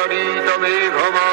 ললিত মেঘমা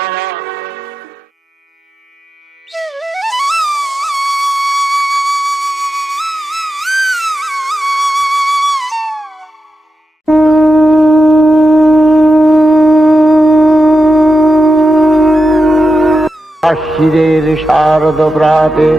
শিরের শারদ প্রাতে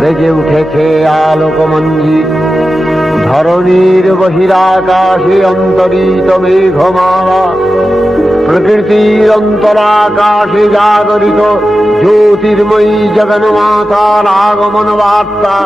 বেজে উঠেছে আলোকমঞ্জিত ধরণীর বহিরাকাশে অন্তরিত মেঘমালা। প্রকৃতির অন্তরাকাশে জাগরিত জ্যোতির্ময়ী জগন্মাতার আগমন বার্তা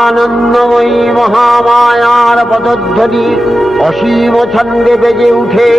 আনন্দময়ী মহামায়ার পদধ্বনি অসীম ছন্দে বেজে উঠে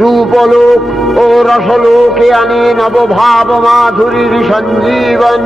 রূপলোক ও রসলোকে আনে নবভাব মাধুরীর সঞ্জীবন।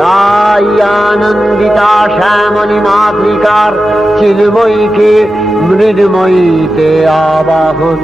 তাই আনন্দিতা শ্যামণি মাতৃকার চিলময়ীকে মৃদময়ীতে আবাহন।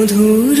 মধুর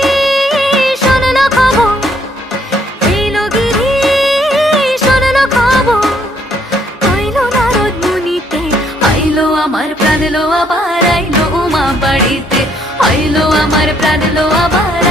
প্রাণ লো আবার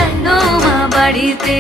মা বাড়িতে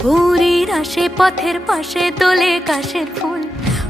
ভোরের আসে পথের পাশে তোলে কাশের ফুল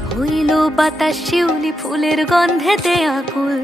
হইল বাতাস শিউলি ফুলের গন্ধেতে আকুল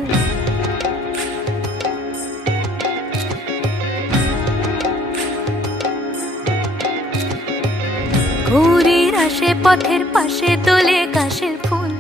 ভোরের আসে পথের পাশে তোলে কাশের ফুল।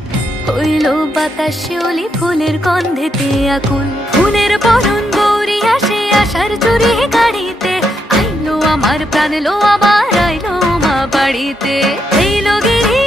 হইল বাতাস শিউলি ফুলের গন্ধেতে আকুল। ফুলের বরণ গৌরী আসে আসার চুরি গাড়িতে। আইলো আমার প্রাণ লো আবার আইলো মা বাড়িতে। এইলো গিরি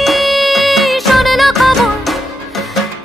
শোনলো খবর,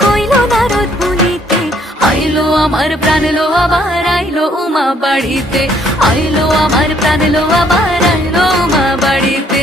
কইলো নারদ বলিতে। আইলো আমার প্রাণ লো আবার আইলো উমা বাড়িতে। আইলো আমার প্রাণ লো আবার আইলো মা বাড়িতে।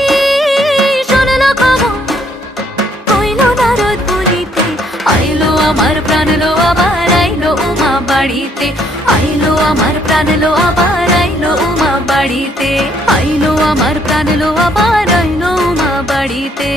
বাড়িতে। আইলো আমার প্রাণ, লো আবার আইলো উমা বাড়িতে। আইলো আমার প্রাণ, লো আবার আইলো উমা বাড়িতে।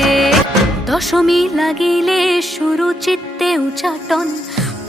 দশমী লাগিলে শুরু চিত্তে উচাটন।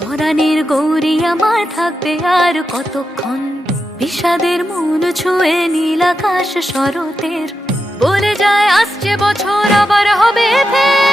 পরাণের গৌরী আমার থাকবে আর কতক্ষণ? বিষাদের মন ছুঁয়ে নীল আকাশ শরতের। বলে যায়, আসছে বছর, আবার হবে ফের।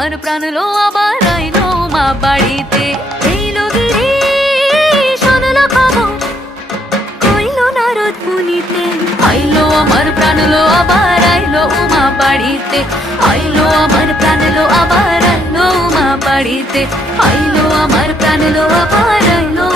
আমার প্রাণ লো আবার আইলো মা বাড়িতে। এইলো গিরি শোনলো খবর কইলো নারদ মুনিতে, আইলো আমার প্রাণ লো আবার আইলো উমা বাড়িতে। আইলো আমার প্রাণ লো আবার আইলো উমা বাড়িতে। আইলো আমার প্রাণ লো আবার আইলো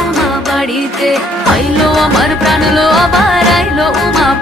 বাড়িতে। আইলো আমার প্রাণ লো আবার আইলো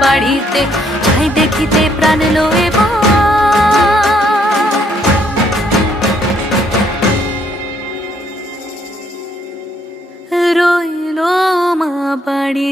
বাড়িতে। যাই দেখিতে প্রাণ লো এবার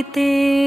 বাড়িতে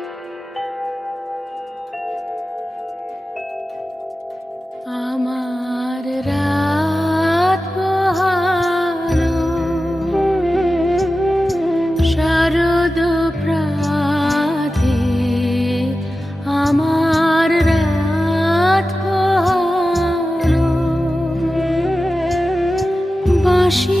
বাঁশি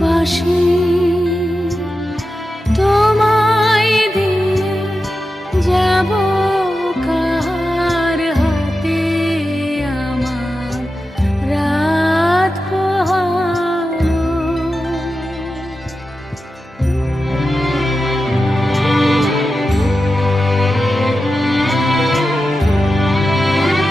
বাঁশি।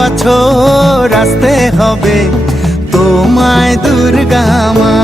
বছর আসতে হবে তোমায় দুর্গা মা।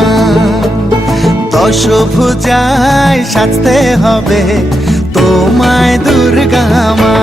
দশ ভুজায় সাজতে হবে তোমায় দুর্গা মা।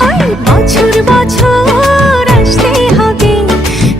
হয় বছর বছর আসতে হবে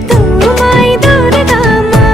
তোমায় দুর্গা মা।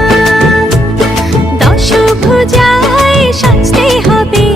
দশ ভুজায় সাজতে হবে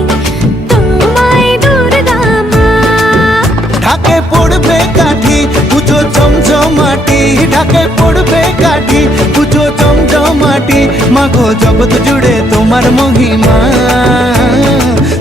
তোমায় দুর্গা মা। ঢাকে পড়বে কাঠি পুজো চমচমাটি ঢাকে পড়বে কাঠি। পুজো চমচমাটি মাগো জগৎ জুড়ে তোমার মহিমা।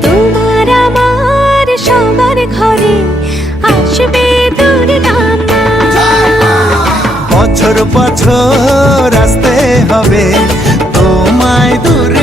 তোমার আমার সবার ঘরে আসবে বছর বছর আসতে হবে। তোমায় দুর্গা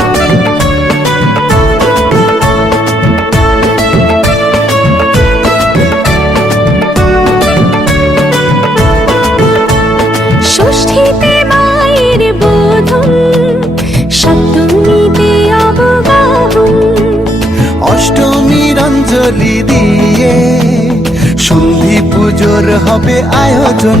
পুজোর হবে আয়োজন।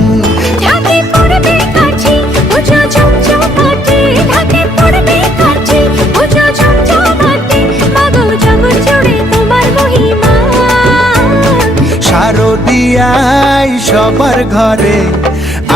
শারদিয়াই সবার ঘরে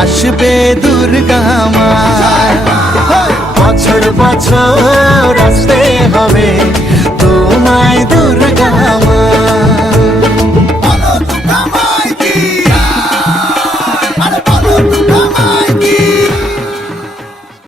আসবে দুর্গা মা। বছর বছর আসতে হবে তোমায় দুর্গা মা।